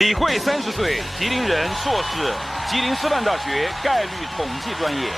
李慧三十岁，吉林人，硕士，吉林师范大学概率统计专业。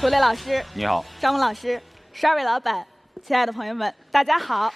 涂磊老师，你好，张萌老师，十二位老板，亲爱的朋友们，大家好。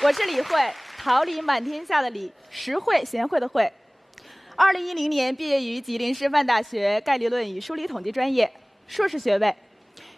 我是李慧，桃李满天下的李，实惠贤惠的惠。二零一零年毕业于吉林师范大学概率论与数理统计专业，硕士学位。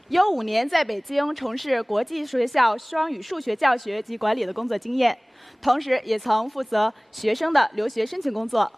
有五年在北京从事国际学校双语数学教学及管理的工作经验，同时也曾负责学生的留学申请工作。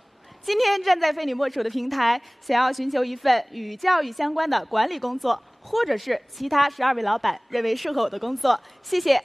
今天站在非你莫属的平台，想要寻求一份与教育相关的管理工作，或者是其他十二位老板认为适合我的工作。谢谢。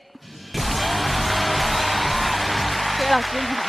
老师，你好。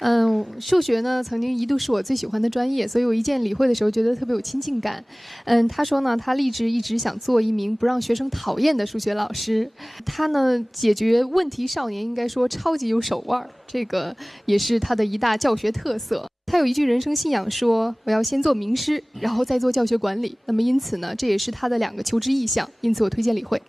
嗯，数学呢曾经一度是我最喜欢的专业，所以我一见李慧的时候觉得特别有亲近感。嗯，他说呢，他立志一直想做一名不让学生讨厌的数学老师。他呢，解决问题少年应该说超级有手腕儿，这个也是他的一大教学特色。他有一句人生信仰说：“我要先做名师，然后再做教学管理。”那么因此呢，这也是他的两个求知意向。因此我推荐李慧。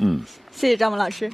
嗯，谢谢张萌老师。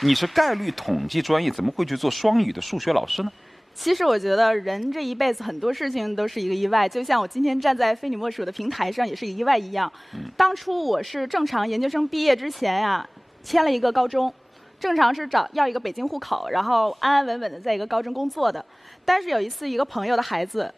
你是概率统计专业，怎么会去做双语的数学老师呢？其实我觉得人这一辈子很多事情都是一个意外，就像我今天站在非你莫属的平台上也是一个意外一样。当初我是正常研究生毕业之前呀，签了一个高中，正常是找要一个北京户口，然后安安稳稳的在一个高中工作的。但是有一次一个朋友的孩子，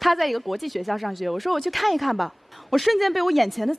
他在一个国际学校上学，我说我去看一看吧。我瞬间被我眼前的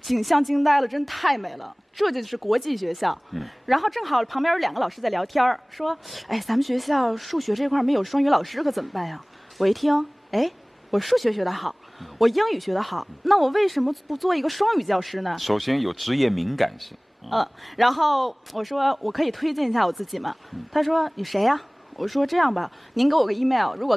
景象惊呆了，真太美了，这就是国际学校。然后正好旁边有两个老师在聊天说：“哎，咱们学校数学这块没有双语老师，可怎么办呀？”我一听，哎，我数学学得好，我英语学得好，那我为什么不做一个双语教师呢？首先有职业敏感性。嗯，然后我说我可以推荐一下我自己吗？他说你谁呀？我说这样吧，您给我个 email，如果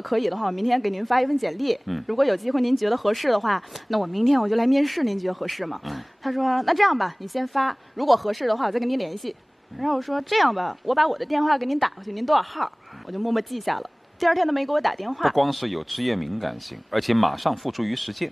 可以的话，我明天给您发一份简历。嗯，如果有机会您觉得合适的话，那我明天我就来面试，您觉得合适吗？嗯，他说那这样吧，你先发，如果合适的话，我再跟您联系。然后我说这样吧，我把我的电话给您打过去，您多少号？我就默默记下了。第二天都没给我打电话。不光是有职业敏感性，而且马上付诸于实践，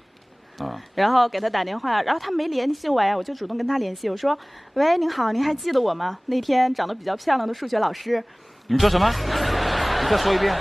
啊。然后给他打电话，然后他没联系我呀，我就主动跟他联系，我说喂，您好，您还记得我吗？那天长得比较漂亮的数学老师。你说什么？你再说一遍。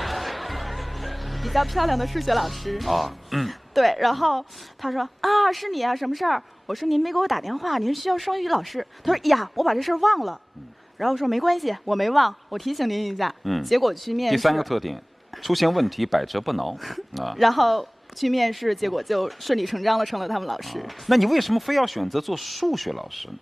比较漂亮的数学老师。啊，嗯。对，然后他说啊，是你啊，什么事儿？我说您没给我打电话，您需要双语老师。他说呀，我把这事儿忘了。嗯。然后说没关系，我没忘，我提醒您一下。嗯。结果去面试。第三个特点，出现问题百折不挠。啊。然后去面试，结果就顺理成章的成了他们老师。那你为什么非要选择做数学老师呢？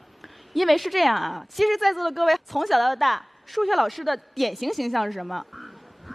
因为是这样啊，其实，在座的各位从小到大。数学老师的典型形象是什么？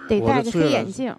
得戴个黑眼镜。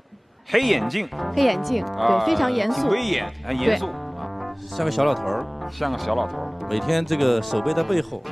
黑眼镜。黑眼镜，对，非常严肃。威严，啊严肃啊，像个小老头儿，像个小老头儿。每天这个手背在背后，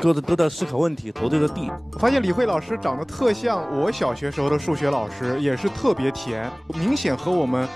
搁着都在思考问题，头对着地。我发现李慧老师长得特像我小学时候的数学老师，也是特别甜，明显和我们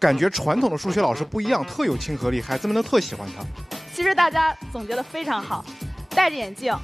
感觉传统的数学老师不一样，特有亲和力，孩子们都特喜欢他。其实大家总结的非常好，戴着眼镜。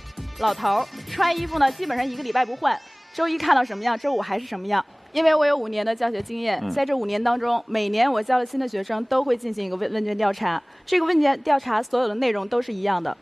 老头儿穿衣服呢，基本上一个礼拜不换，周一看到什么样，周五还是什么样。因为我有五年的教学经验，在这五年当中，每年我教了新的学生，都会进行一个问问卷调查。这个问卷调查所有的内容都是一样的，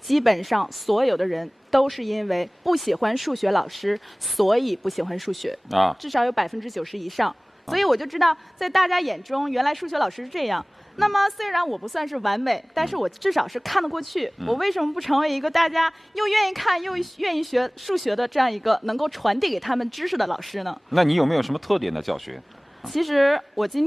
基本上所有的人都是因为不喜欢数学老师，所以不喜欢数学啊，至少有百分之九十以上。所以我就知道，在大家眼中，原来数学老师是这样。那么虽然我不算是完美，但是我至少是看得过去。我为什么不成为一个大家又愿意看又愿意学数学的这样一个能够传递给他们知识的老师呢？那你有没有什么特点的教学？其实我今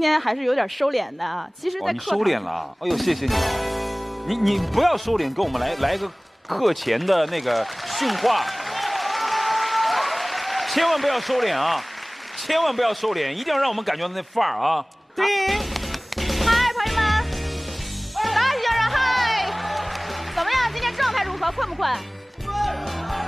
天还是有点收敛的啊。其实，在课收敛了啊。哎呦，谢谢你啊！你你不要收敛，跟我们来来个课前的那个训话，千万不要收敛啊！千万不要收敛，一定要让我们感觉到那范儿啊！停。困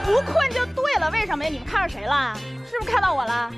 不困？就对了。为什么呀？你们看上谁了？是不是看到我了？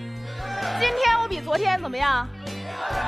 今天我比昨天怎么样？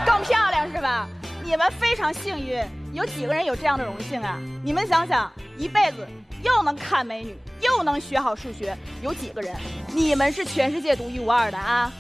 更漂亮是吧？你们非常幸运，有几个人有这样的荣幸啊？你们想想，一辈子又能看美女，又能学好数学，有几个人？你们是全世界独一无二的啊！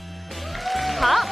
好，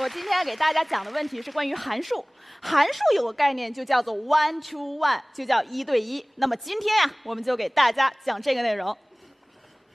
我今天给大家讲的问题是关于函数。函数有个概念就叫做 one to one，就叫一对一。那么今天呀，我们就给大家讲这个内容。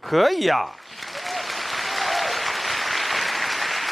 可以呀、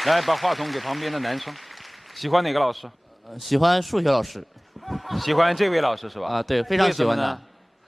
来，把话筒给旁边的男生。喜欢哪个老师？呃喜欢数学老师喜欢这位老师是吧？啊，对，非常喜欢他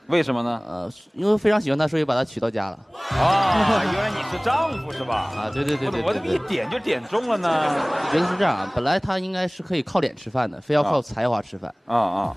为什么呢。。呃，因为非常喜欢他，所以把他娶到家了。啊，原来你是丈夫是吧？啊，对对对对我怎么一点就点中了呢？我觉得是这样啊。本来他应该是可以靠脸吃饭的，非要靠才华吃饭。啊啊，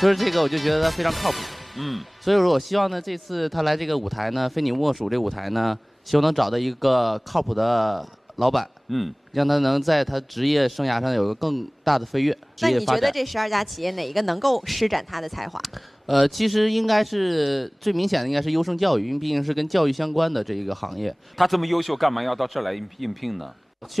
就是这个我就觉得他非常靠谱。嗯，所以说我希望呢，这次他来这个舞台呢，非你莫属这舞台呢，希望能找到一个靠谱的老板，嗯，让他能在他职业生涯上有个更大的飞跃，那你觉得。这十二家企业哪一个能够施展他的才华？呃，其实应该是最明显的应该是优胜教育，因为毕竟是跟教育相关的这一个行业，他这么优秀，干嘛要到这儿来应应聘呢？需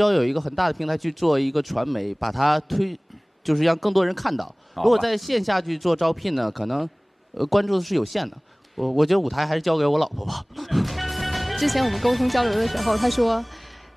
要有一个很大的平台去做一个传媒，把它推，就是让更多人看到。如果在线下去做招聘呢，可能呃关注的是有限的。我我觉得舞台还是交给我老婆吧。之前我们沟通交流的时候，他说，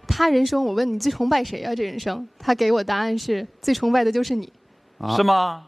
他人生我问你最崇拜谁啊？这人生，他给我答案是最崇拜的就是你。啊是吗？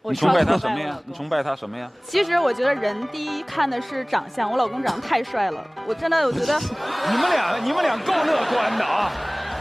我你崇拜他什么呀你崇拜他什么呀？其实我觉得人第一看的是长相，我老公长得太帅了，我真的我觉得 你们俩，你们俩够乐观的啊！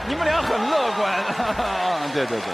你们俩很乐观，对 对对。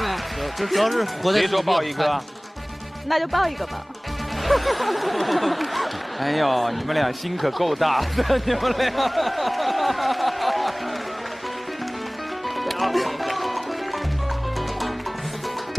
对，就主要是活在谁说抱一个？那就抱一个吧。哎呦，你们俩心可够大的，你们俩。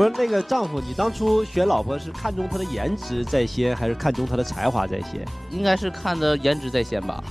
不是那个丈夫，你当初选老婆是看中她的颜值在先，还是看中她的才华在先？应该是看的颜值在先吧，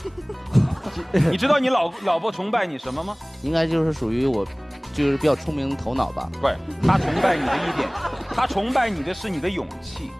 你知道你老老婆崇拜你什么吗？应该就是属于我，就是比较聪明头脑吧。不是，她崇拜你的一点，她崇拜你的是你的勇气，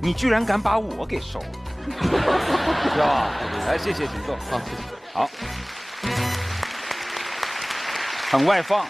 你居然敢把我给收了，知道吧？来，谢谢，请坐。好，谢谢。好，很外放，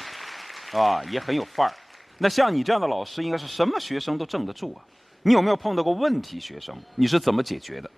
啊，也很有范儿。那像你这样的老师，应该是什么学生都镇得住啊？你有没有碰到过问题学生？你是怎么解决的？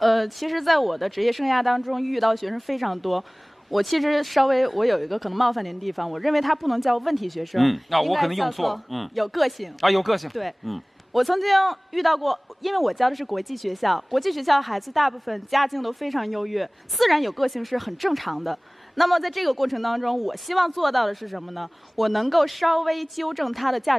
呃，其实，在我的职业生涯当中，遇到学生非常多。我其实稍微我有一个可能冒犯您的地方，我认为他不能叫问题学生，嗯啊我可能用错了嗯有个性。啊，有个性。对，嗯，我曾经遇到过，因为我教的是国际学校，国际学校孩子大部分家境都非常优越，自然有个性是很正常的。那么在这个过程当中，我希望做到的是什么呢？我能够稍微纠正他的价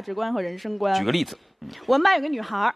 值观和人生观。举个例子，我们班有个女孩儿，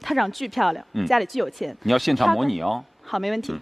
她长巨漂亮，嗯家里巨有钱。你要现场模拟哦。好，没问题。嗯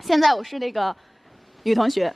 现在我是那个女同学，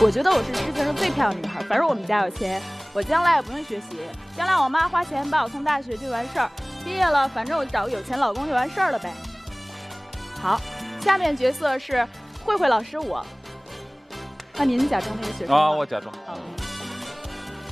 我觉得我是世界上最漂亮的女孩。反正我们家有钱，我将来也不用学习，将来我妈花钱把我送大学就完事儿，毕业了反正我找个有钱老公就完事儿了呗。好，下面角色是慧慧老师我，那您假装那个学生啊，吗我假装，好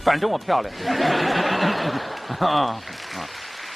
反正我漂亮。啊，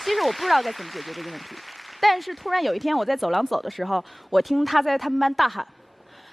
其实我不知道该怎么解决这个问题，但是突然有一天我在走廊走的时候，我听他在他们班大喊：“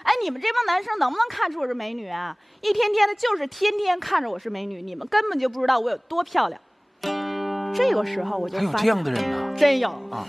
哎，你们这帮男生能不能看出我是美女啊？一天天的就是天天看着我是美女，你们根本就不知道我有多漂亮。”这个时候我就发现还有这样的人呢？真有啊！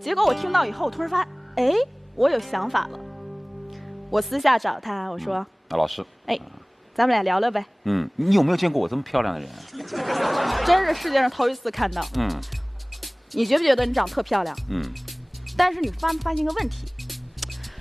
结果我听到以后，我突然发现，哎，我有想法了。我私下找他，我说那老师，：“哎，咱们俩聊聊呗。嗯，你有没有见过我这么漂亮的人？” 真是世界上头一次看到。嗯你觉不觉得你长得特漂亮？嗯，但是你发没发现一个问题？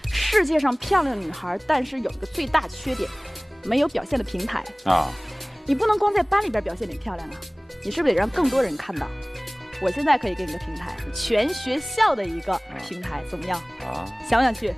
世界上漂亮女孩，但是有一个最大缺点，没有表现的平台。啊，你不能光在班里边表现你漂亮啊，你是不是得让更多人看到？我现在可以给你个平台，全学校的一个平台，怎么样？啊，想不想去？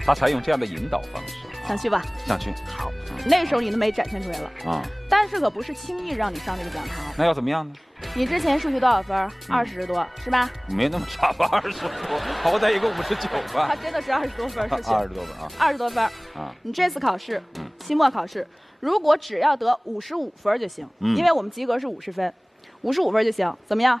他采用这样的引导方式。想去吧？想去好，那时候你的美展现出来了，啊？但是可不是轻易让你上这个讲台。那要怎么样呢？你之前数学多少分？二十多是吧？没那么差吧，二十多，好歹一个五十九吧。他真的是二十多分，数学 二十多分啊二十多分。啊！你这次考试嗯，期末考试，如果只要得五十五分就行，嗯因为我们及格是五十分，五十五分就行，怎么样？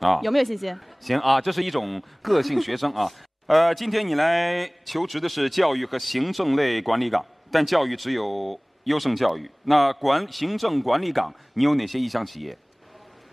啊，有没有信心？行啊，这是一种个性学生啊。呃，今天你来求职的是教育和行政类管理岗，但教育只有优胜教育。那管行政管理岗，你有哪些意向企业？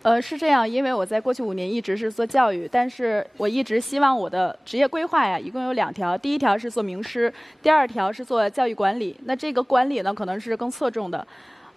呃，是这样，因为我在过去五年一直是做教育，但是我一直希望我的职业规划呀，一共有两条，第一条是做名师，第二条是做教育管理。那这个管理呢，可能是更侧重的。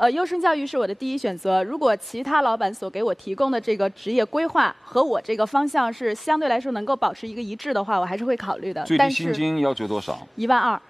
呃，优生教育是我的第一选择。如果其他老板所给我提供的这个职业规划和我这个方向是相对来说能够保持一个一致的话，我还是会考虑的。最低薪金要求多少？一万二。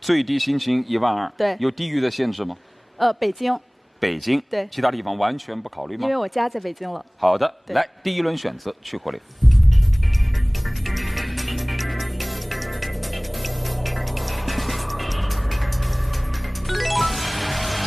最低薪金一万二。对。有地域的限制吗？呃，北京。北京对，其他地方完全不考虑吗？因为我家在北京了。好的，来第一轮选择去火力。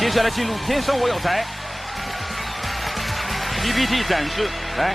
接下来进入天生我有才 PPT 展示，来，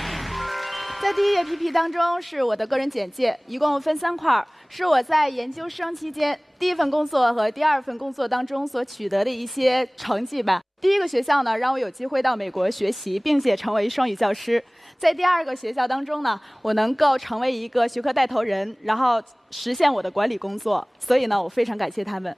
在第一页 PPT 当中是我的个人简介，一共分三块，是我在研究生期间第一份工作和第二份工作当中所取得的一些成绩吧。第一个学校呢，让我有机会到美国学习，并且成为双语教师。在第二个学校当中呢，我能够成为一个学科带头人，然后实现我的管理工作。所以呢，我非常感谢他们。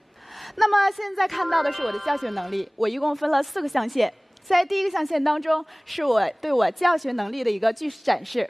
那么现在看到的是我的教学能力，我一共分了四个象限。在第一个象限当中，是我对我教学能力的一个具体展示。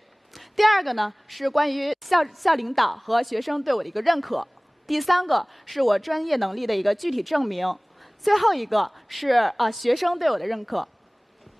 第二个呢，是关于校校领导和学生对我的一个认可。第三个是我专业能力的一个具体证明。最后一个是啊，学生对我的认可。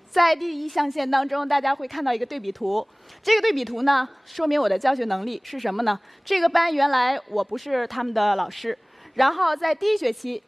在第一象限当中，大家会看到一个对比图。这个对比图呢，说明我的教学能力是什么呢？这个班原来我不是他们的老师，然后在第一学期，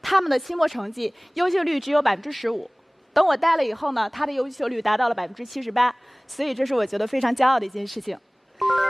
他们的期末成绩优秀率只有百分之十五。等我带了以后呢，他的优秀率达到了百分之七十八。所以这是我觉得非常骄傲的一件事情。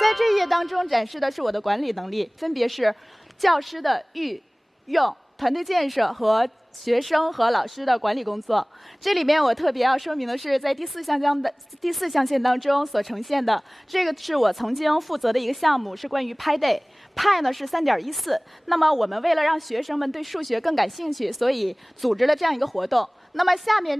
在这一页当中展示的是我的管理能力，分别是教师的御用。团队建设和学生和老师的管理工作，这里面我特别要说明的是，在第四象限的第四象限当中所呈现的，这个是我曾经负责的一个项目，是关于派 day，派呢是三点一四。那么我们为了让学生们对数学更感兴趣，所以组织了这样一个活动。那么下面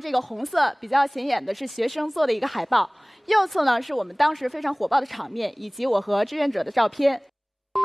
这个红色比较显眼的是学生做的一个海报，右侧呢是我们当时非常火爆的场面以及我和志愿者的照片。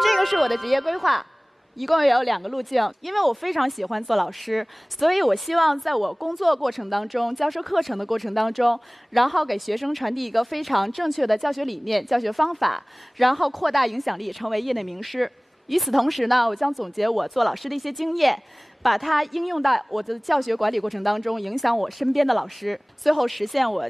这个是我的职业规划。一共有两个路径，因为我非常喜欢做老师，所以我希望在我工作过程当中、教授课程的过程当中，然后给学生传递一个非常正确的教学理念、教学方法，然后扩大影响力，成为业内名师。与此同时呢，我将总结我做老师的一些经验，把它应用到我的教学管理过程当中，影响我身边的老师，最后实现我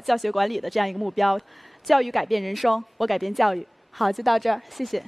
教学管理的这样一个目标。教育改变人生，我改变教育。好，就到这儿，谢谢。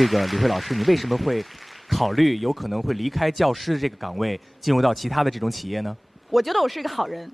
这个李慧老师，你为什么会考虑有可能会离开教师这个岗位，进入到其他的这种企业呢？我觉得我是一个好人，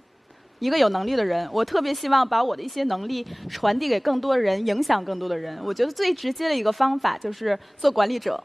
一个有能力的人。我特别希望把我的一些能力传递给更多的人，影响更多的人。我觉得最直接的一个方法就是做管理者，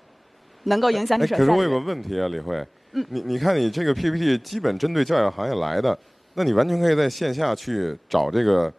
能够影响你。可是我有个问题啊，李慧，嗯，你你看你这个 PPT 基本针对教育行业来的，那你完全可以在线下去找这个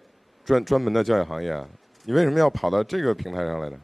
专专门的教育行业啊，你为什么要跑到这个平台上来呢？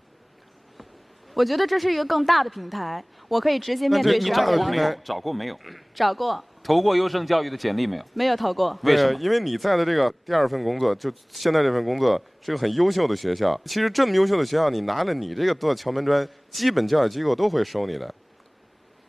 我觉得这是一个更大的平台，我可以直接面对学生。没有找过没有？找过。投过优胜教育的简历没有？没有投过。为什么？因为你在的这个第二份工作，就现在这份工作是个很优秀的学校。其实这么优秀的学校，你拿了你这个做敲门砖，基本教育机构都会收你的，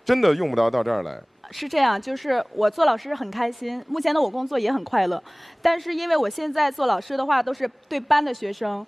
真的用不着到这儿来。是这样，就是我做老师很开心，目前的我工作也很快乐，但是因为我现在做老师的话，都是对班的学生，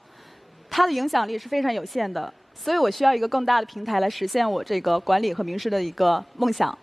他的影响力是非常有限的。所以我需要一个更大的平台来实现我这个管理和名师的一个梦想。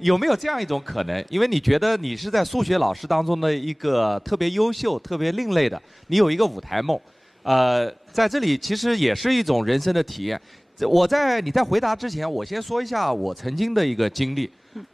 有没有这样一种可能？因为你觉得你是在数学老师当中的一个特别优秀、特别另类的，你有一个舞台梦。呃，在这里其实也是一种人生的体验。我在你在回答之前，我先说一下我曾经的一个经历。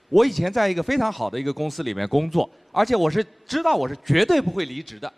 我以前在一个非常好的一个公司里面工作，而且我是知道我是绝对不会离职的。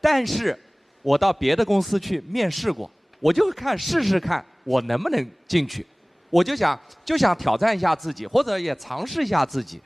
但是，我到别的公司去面试过。我就看试试看我能不能进去，我就想就想挑战一下自己，或者也尝试一下自己。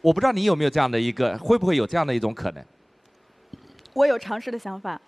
我不知道你有没有这样的一个，会不会有这样的一种可能？我有尝试的想法。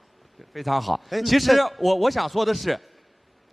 非常好。其实我我想说的是，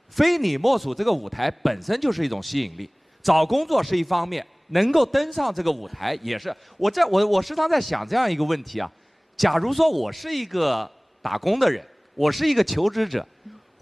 非你莫属这个舞台本身就是一种吸引力。找工作是一方面，能够登上这个舞台也是。我在我我时常在想这样一个问题啊：假如说我是一个打工的人，我是一个求职者。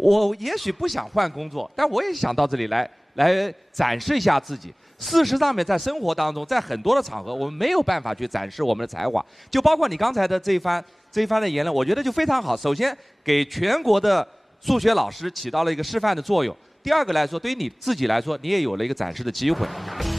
我也许不想换工作，但我也想到这里来来展示一下自己。事实上面，在生活当中，在很多的场合，我们没有办法去展示我们的才华。就包括你刚才的这一番这一番的言论，我觉得就非常好。首先，给全国的数学老师起到了一个示范的作用。第二个来说，对于你自己来说，你也有了一个展示的机会。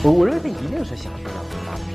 我我认为这一定是想寻找更大的，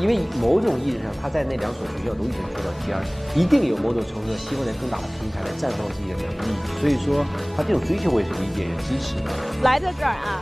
因为某种意义上，他在那两所学校都已经做到第二，一定有某种程度上希望在更大的平台来绽放自己的能力。所以说，他这种追求我也是理解也支持的。来到这儿啊，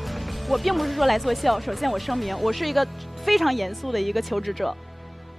我并不是说来作秀。首先，我声明，我是一个非常严肃的一个求职者，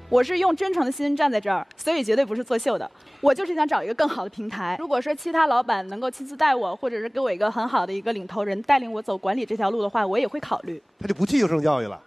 我是用真诚的心站在这儿，所以绝对不是作秀的。我就是想找一个更好的平台。如果说其他老板能够亲自带我，或者是给我一个很好的一个领头人带领我走管理这条路的话，我也会考虑。他就不去优胜教育了。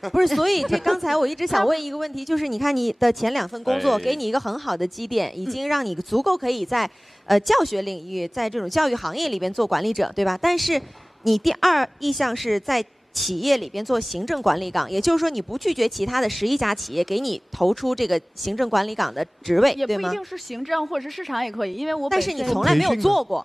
不是，所以这刚才我一直想问一个问题，就是你看你的前两份工作哎给你一个很好的积淀，已经让你足够可以在呃教学领域，在这种教育行业里边做管理者，对吧？但是你第二意向是在企业里边做行政管理岗，也就是说你不拒绝其他的十一家企业给你投出这个行政管理岗的职位，也不对吗？一定是行政或者是市场也可以，因为我但是你从来没有做过，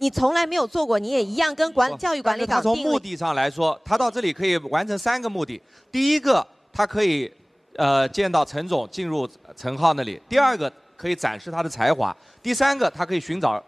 你从来没有做过，你也一样跟管教育管理岗定位。从目的上来说，他到这里可以完成三个目的。第一个，他可以呃见到陈总进入陈浩那里；第二个，可以展示他的才华；第三个，他可以寻找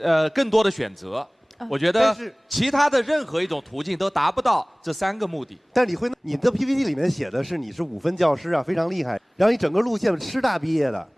呃更多的选择。我觉得但是其他的任何一种途径都达不到这三个目的。但李辉，你的 PPT 里面写的是你是五分教师啊，非常厉害。然后你整个路线师大毕业的，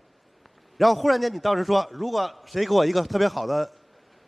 然后忽然间你当时说，如果谁给我一个特别好的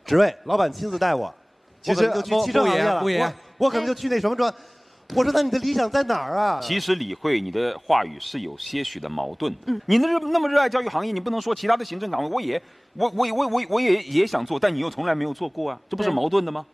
职位，老板亲自带我，其实我可能就去不汽车行业了，我我可能就去那什么专。我说那你的理想在哪儿啊？其实李慧，你的话语是有些许的矛盾的。你那那么热爱教育行业，你不能说其他的行政岗位我也我我我我我也也想做，但你又从来没有做过啊，这不是矛盾的吗？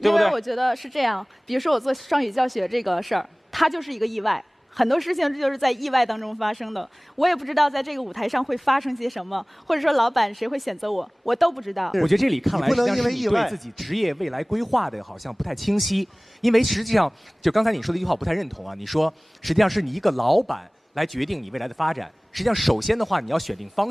对因为不对我觉得是这样，比如说我做双语教学这个事儿，它就是一个意外。很多事情这就是在意外当中发生的，我也不知道在这个舞台上会发生些什么，或者说老板谁会选择我，我都不知道。我觉得这里看来你不能实际上是你因为意外。对自己职业未来规划的好像不太清晰，因为实际上就刚才你说的一句话我不太认同啊，你说实际上是你一个老板来决定你未来的发展，实际上首先的话你要选定方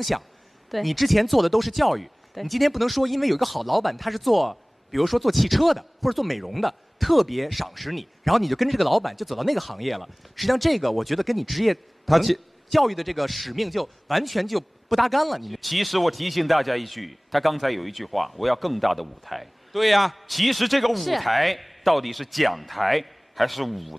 向，对。你之前做的都是教育，对。你今天不能说因为有一个好老板他是做，比如说做汽车的或者做美容的，特别赏识你，然后你就跟着这个老板就走到那个行业了，实际上这个我觉得跟你职业他其教育的这个使命就完全就不搭干了，你其实我提醒大家一句，他刚才有一句话，我要更大的舞台。对呀、其实这个舞台到底是讲台还是舞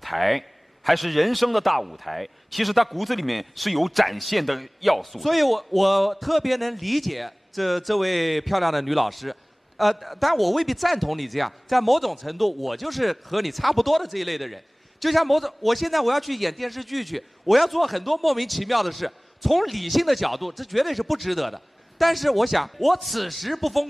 台，还是人生的大舞台？其实他骨子里面是有展现的要素的。所以我我特别能理解这这位漂亮的女老师，呃，但我未必赞同你这样，在某种程度，我就是和你差不多的这一类的人。就像某种，我现在我要去演电视剧去，我要做很多莫名其妙的事。从理性的角度，这绝对是不值得的。但是我想，我此时不疯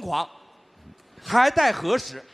狂，还待何时？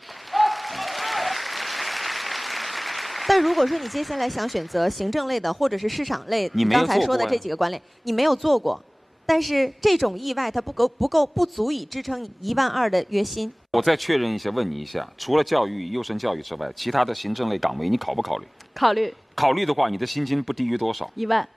但如果说你接下来想选择行政类的或者是市场类，你刚才说的这几个管理，你没有做过，但是这种意外它不够不够不足以支撑你一万二的月薪。我再确认一下，问你一下，除了教育、优生教育之外，其他的行政类岗位你考不考虑？考虑考虑的话，你的薪金不低于多少？一万，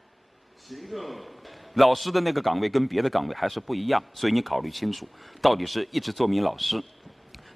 行政老师的那个岗位跟别的岗位还是不一样，所以你考虑清楚，到底是一直做名老师，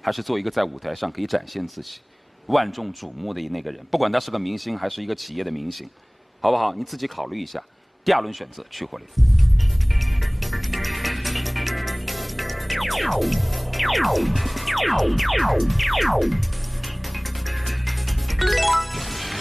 还是做一个在舞台上可以展现自己、万众瞩目的那个人？不管他是个明星还是一个企业的明星，好不好？你自己考虑一下。第二轮选择去火力。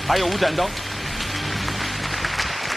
还有五盏灯。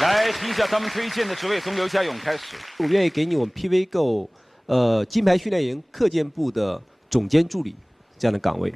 来听一下他们推荐的职位，从刘家勇开始。我愿意给你我们 PV Go 呃金牌训练营课件部的总监助理这样的岗位。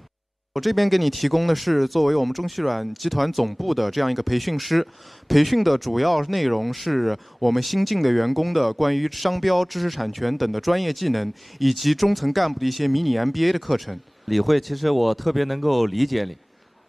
我这边给你提供的是作为我们中细软集团总部的这样一个培训师，培训的主要内容是我们新进的员工的关于商标、知识产权等的专业技能，以及中层干部的一些迷你 MBA 的课程。李慧，其实我特别能够理解你，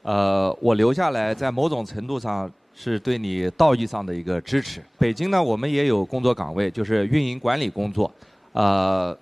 呃，我留下来在某种程度上是对你道义上的一个支持。北京呢，我们也有工作岗位，就是运营管理工作，呃，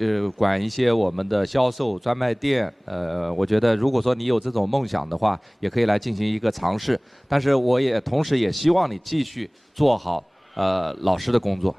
呃，管一些我们的销售专卖店。呃，我觉得如果说你有这种梦想的话，也可以来进行一个尝试。但是我也同时也希望你继续做好呃老师的工作。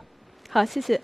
好，谢谢。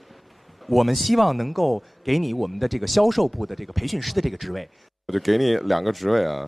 我们希望能够给你我们的这个销售部的这个培训师的这个职位。我就给你两个职位啊，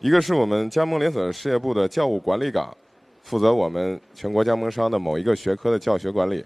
一个是我们加盟连锁事业部的教务管理岗，负责我们全国加盟商的某一个学科的教学管理；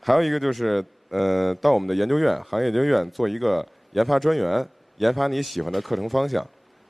还有一个就是呃，到我们的研究院、行业研究院做一个研发专员，研发你喜欢的课程方向，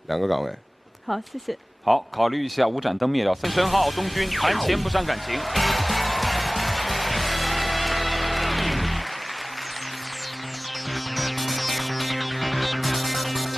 两个岗位。好，谢谢。好，考虑一下，五盏灯灭掉。孙，申浩东军，谈钱不伤感情。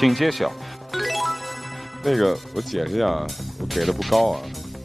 请揭晓。那个，我解释一下啊，我给的不高啊，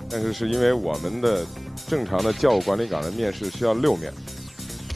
但是是因为我们的正常的教务管理岗的面试需要六面，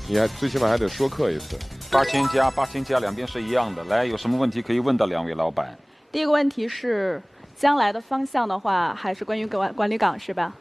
你还最起码还得说客一次。八千加，八千加，两边是一样的。来，有什么问题可以问到两位老板？第一个问题是，将来的方向的话，还是关于管管理岗是吧？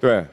对。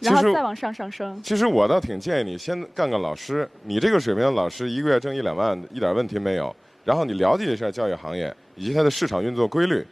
然后再往上上升。其实我倒挺建议你先干个老师，你这个水平的老师，一个月挣一两万，一点问题没有。然后你了解一下教育行业以及它的市场运作规律，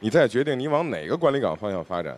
你再决定你往哪个管理岗方向发展。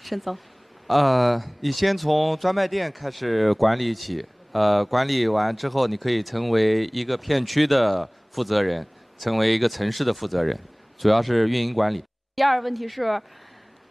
沈总，呃，你先从专卖店开始管理起，呃，管理完之后，你可以成为一个片区的负责人，成为一个城市的负责人，主要是运营管理。第二个问题是，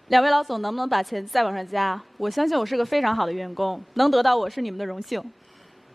两位老总能不能把钱再往上加？我相信我是个非常好的员工，能得到我是你们的荣幸。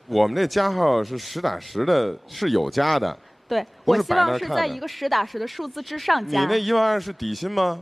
我们那加号是实打实的，是有加的。对，我希望是在一个实打实的数字之上加。你那一万二是底薪吗？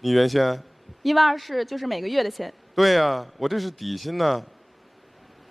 你原先？一万二是就是每个月的钱。对呀，我这是底薪呢。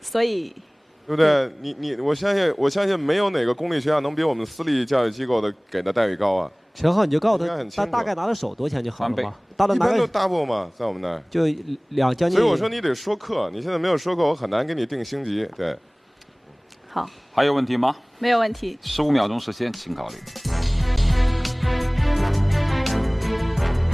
所以。对不对？你你，我相信我相信没有哪个公立学校能比我们私立教育机构的给的待遇高啊。陈浩，你就告诉他，他大概拿到手多少钱就好了嘛。一般就 double 嘛，在我们那儿。就两将近。所以我说你得说课，你现在没有说课，我很难给你定星级。对。好。还有问题吗？没有问题。十五秒钟时间，请考虑。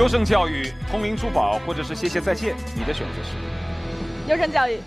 优胜教育、通灵珠宝，或者是谢谢再见，你的选择是？优胜教育。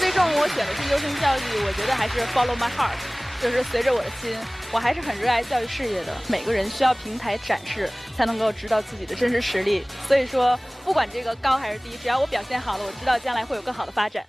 最终我选的是优胜教育，我觉得还是 follow my heart，就是随着我的心。我还是很热爱教育事业的。每个人需要平台展示，才能够知道自己的真实实力。所以说，不管这个高还是低，只要我表现好了，我知道将来会有更好的发展。